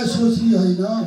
हितलाई सोच्ने होइन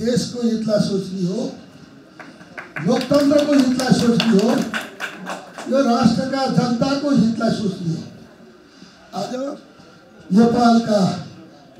देशको हितलाई सोच्ने हो लोकतन्त्रको हितलाई सोच्ने हो यो राष्ट्रका जनताको हितलाई सोच्ने हो। आज नेपालका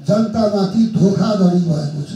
जनतामाथि धोखाधडी भएको छ।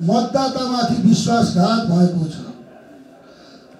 मतदातामाथि विश्वासघात भएको छ।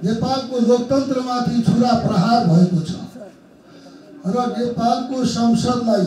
नेपालको लोकतन्त्रमाथि छुरा प्रहार भएको छ। र नेपालको संसदलाई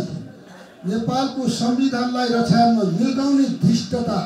नेपालको संविधानलाई रक्षामा मिल्काउने धृष्टता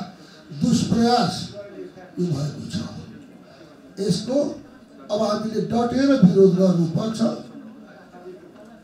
दुष्प्रयास यो भएको छ। यसको अब हामीले डटेर विरोध गर्नुपर्छ।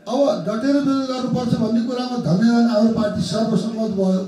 अब डटेर विरोध गर्नुपर्छ भन्ने कुरामा धन्यवाद हाम्रो पार्टी सर्वसम्मत भयो।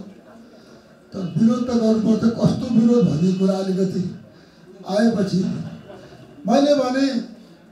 तर विरोध त गर्नुपर्छ कस्तो विरोध भन्ने कुरा अलिकति आएपछि मैले भने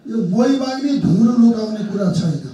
यो मोही माग्ने ढुङ्ग्रो लुकाउने कुरा छैन।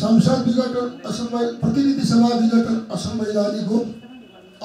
संसद विघटन असंवै प्रतिनिधि सभा विघटन असंवैधानिक हो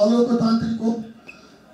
अलोकतान्त्रिक हो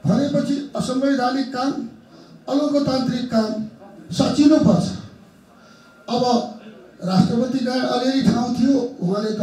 भनेपछि असंवैधानिक काम अलोकतान्त्रिक काम सचिनुपर्छ अब राष्ट्रपतिका अलिअलि ठाउँ थियो उहाँले त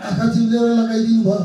आँखा चिम्लेर लगाइदिनु भयो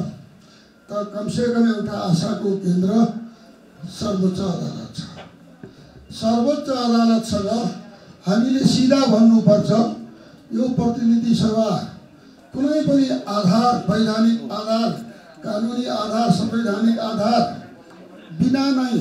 तर कमसेकम एउटा आशाको केन्द्र सर्वोच्च अदालत छ। सर्वोच्च अदालतसँग हामीले सिधा भन्नुपर्छ यो प्रतिनिधि सभा कुनै पनि आधार वैधानिक आधार कानुनी आधार संवैधानिक आधार? बिना नै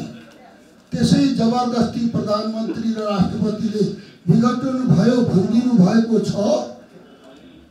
त्यसै जबरजस्ती प्रधानमन्त्री र राष्ट्रपतिले विघटन भयो भनिदिनु भएको छ।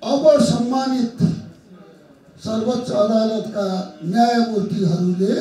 अब सम्मानित सर्वोच्च अदालतका न्यायमूर्तिहरूले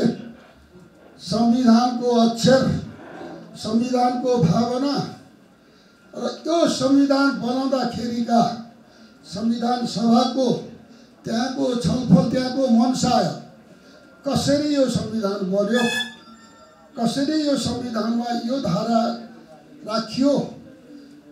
संविधानको अक्षर संविधानको भावना र त्यो संविधान बनाउँदाखेरिका संविधान सभाको त्यहाँको छलफल त्यहाँको मनसाय कसरी यो संविधान बन्यो? कसरी यो संविधानमा यो धारा राखियो?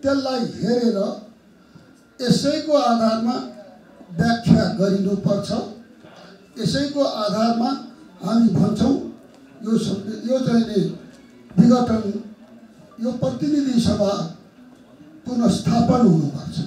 त्यसलाई हेरेर यसैको आधारमा व्याख्या गरिनुपर्छ। यसैको आधारमा हामी भन्छौँ यो यो चाहिँ विघटन यो प्रतिनिधि सभा पुनस्थापन हुनुपर्छ।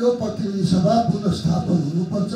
यो प्रतिनिधि सभा पुनस्थापन हुनुपर्छ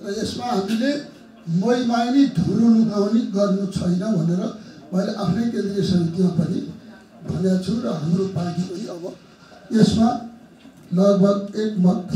र यसमा हामीले मैमाइनी धुरो लुकाउने गर्नु छैन भनेर मैले आफ्नै केन्द्रीय समितिमा पनि भनेको छु र हाम्रो पार्टी पनि अब यसमा लगभग एक मत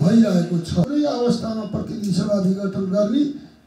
भइरहेको छ। कुनै अवस्थामा प्रतिनिधि सभा विघटन गर्ने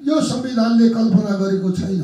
यो संविधानले कल्पना गरेको छैन।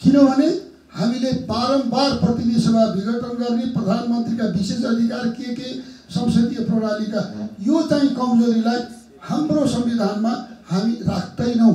किनभने हामीले बारम्बार प्रतिनिधि सभा विघटन गर्ने प्रधानमन्त्रीका विशेष अधिकार के के संसदीय प्रणालीका यो चाहिँ कमजोरीलाई हाम्रो संविधानमा हामी राख्दैनौँ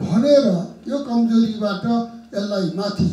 भनेर यो कमजोरीबाट यसलाई माथि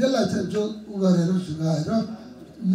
यसलाई चाहिँ जो उ गरेर सुगाएर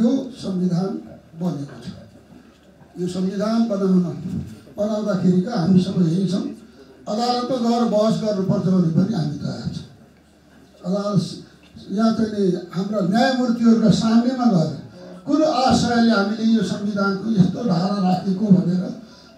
यो संविधान बनेको छ। यो संविधान बनाउन बनाउँदाखेरिका हामी सबै यही छौँ। अदालतमा गएर बहस गर्नुपर्छ भने पनि हामी अदालत यहाँ चाहिँ हाम्रा न्यायमूर्तिहरूका सामनेमा गएर कुन आशयले हामीले यो संविधानको यस्तो धारा राखेको भनेर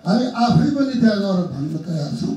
हामी आफै पनि त्यहाँ गएर भन्न तयार छौँ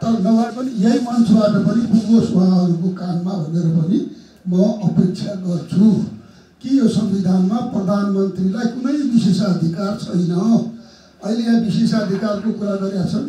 तर नभए पनि यही मञ्चबाट पनि पुगोस् उहाँहरूको कानमा भनेर पनि म अपेक्षा गर्छु कि यो संविधानमा प्रधानमन्त्रीलाई कुनै विशेषाधिकार छैन। अहिले यहाँ विशेषाधिकारको कुरा गरेका छन्।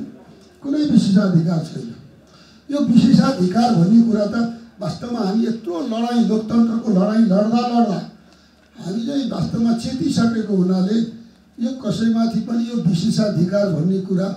कुनै विशेषाधिकार छैन। यो विशेषाधिकार भन्ने कुरा त वास्तवमा हामी यत्रो लडाइँ लोकतन्त्रको लडाइँ लड्दा लड्दा हामी चाहिँ वास्तवमा चेतिसकेको हुनाले यो कसैमाथि पनि यो विशेषाधिकार भन्ने कुरा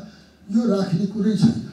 यो राख्ने कुरै छैन।